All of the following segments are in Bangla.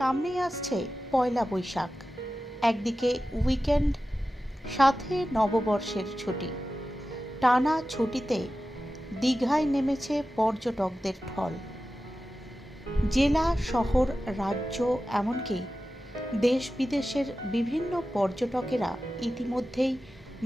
সামনেই আসছে পয়লা বৈশাখ। একদিকে উইকেন্ড, সাথে নববর্ষের ছুটি। টানা ছুটিতে দীঘায় নেমেছে পর্যটকদের ঢল জেলা, শহর, রাজ্য এমনকি দেশ বিদেশের বিভিন্ন পর্যটকেরা ইতিমধ্যেই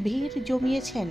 ভিড় জমিয়েছেন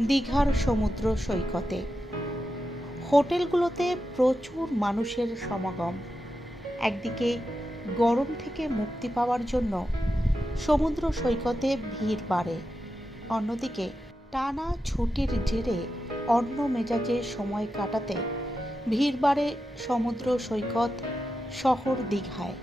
দীঘার সমুদ্র সৈকতে। হোটেলগুলোতে প্রচুর মানুষের সমাগম। একদিকে গরম থেকে মুক্তি পাওয়ার জন্য সমুদ্র সৈকতে ভিড় বাড়ে। অন্যদিকে, টানা ছুটির জেরে অন্য মেজাজে সময় কাটাতে ভিড় বাড়ে সমুদ্র সৈকত শহর দীঘায়।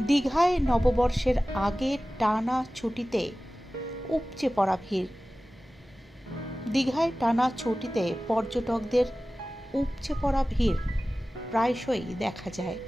দীঘায় নববর্ষের আগে টানা ছুটিতে উপচে পড়া ভিড়। দীঘায় টানা ছুটিতে পর্যটকদের উপচে পড়া ভিড় প্রায়শই দেখা যায়।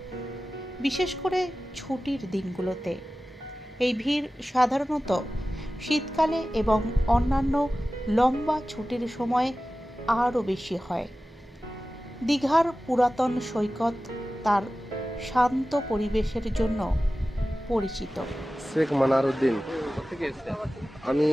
বিশেষ করে ছুটির দিনগুলোতে। এই ভিড় সাধারণত শীতকালে এবং অন্যান্য লম্বা ছুটির সময় আরও বেশি হয়। দীঘার পুরাতন সৈকত তার শান্ত পরিবেশের জন্য পরিচিত। শেখ মানারুদ্দিন আমি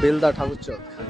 বেলদা ঠাকুর চক আহ,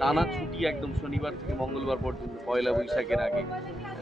টানা ছুটি একদম শনিবার থেকে মঙ্গলবার পর্যন্ত পয়লা বৈশাখের আগে।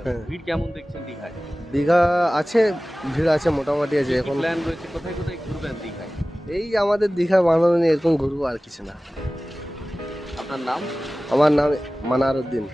হ্যাঁ। ভিড় কেমন দেখছেন দীঘায়? দীঘা আছে ভিড় আছে মোটামুটি আছে এখন প্ল্যান রয়েছে? কোথায় কোথায় ঘুরবেন দীঘায়? এই আমাদের দীঘা বানানো এরকম ঘুরবো আর কিছু না। আপনার নাম? আমার নাম মানারুদ্দিন।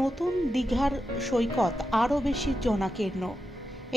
নতুন দীঘার সৈকত আরও বেশি জনাকীর্ণ।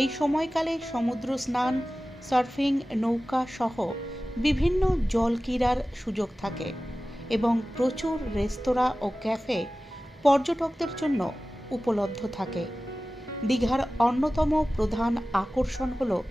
এই সময়কালে সমুদ্র স্নান সার্ফিং নৌকা সহ বিভিন্ন জলক্রীড়ার সুযোগ থাকে। এবং প্রচুর রেস্তোরাঁ ও ক্যাফে পর্যটকদের জন্য উপলব্ধ থাকে। দীঘার অন্যতম প্রধান আকর্ষণ হল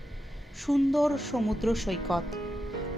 সুন্দর সমুদ্র সৈকত।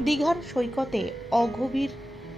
দীঘার সৈকতে অগভীর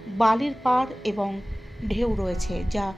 বালির পাড় এবং ঢেউ রয়েছে, যা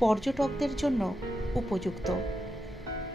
পর্যটকদের জন্য উপযুক্ত।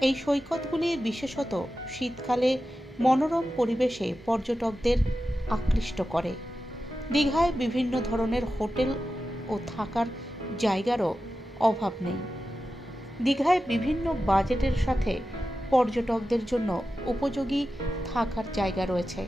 এই সৈকতগুলি বিশেষত শীতকালে মনোরম পরিবেশে পর্যটকদের আকৃষ্ট করে। দীঘায় বিভিন্ন ধরনের হোটেল ও থাকার জায়গারও অভাব নেই। দীঘায় বিভিন্ন বাজেটের সাথে পর্যটকদের জন্য উপযোগী থাকার জায়গা রয়েছে।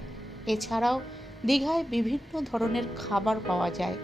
এছাড়াও দীঘায় বিভিন্ন ধরনের খাবার পাওয়া যায়,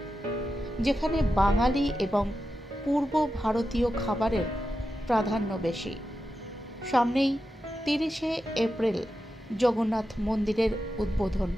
যেখানে বাঙালি এবং পূর্ব ভারতীয় খাবারের প্রাধান্য বেশি। সামনেই তিরিশে এপ্রিল জগন্নাথ মন্দিরের উদ্বোধন।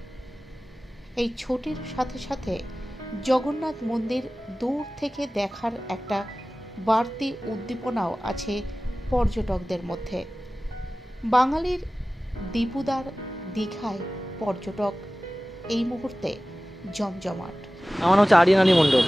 এই ছুটির সাথে সাথে জগন্নাথ মন্দির দূর থেকে দেখার একটা বাড়তি উদ্দীপনাও আছে পর্যটকদের মধ্যে। বাঙালির দীপুদার দীঘায় পর্যটক এই মুহূর্তে জমজমাট। আমার নাম হচ্ছে আরিয়ান আলী মণ্ডল।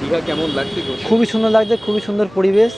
দীঘা কেমন লাগছে? খুবই সুন্দর লাগছে খুবই সুন্দর পরিবেশ।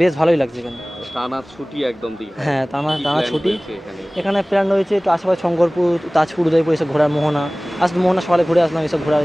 বেশ ভালোই লাগছে এখানে। টানা ছুটি একদম হ্যাঁ টানা টানা ছুটি। এখানে? এখানে প্ল্যান রয়েছে তো আশেপাশে শঙ্করপুর তাজপুর উদয়পুর এসব ঘোরার মোহনা। আজ মোহনা সকালে ঘুরে আসলাম এসব ঘোরার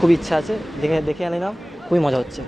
খুব ইচ্ছা আছে। দেখে দেখে আনলাম খুবই মজা হচ্ছে।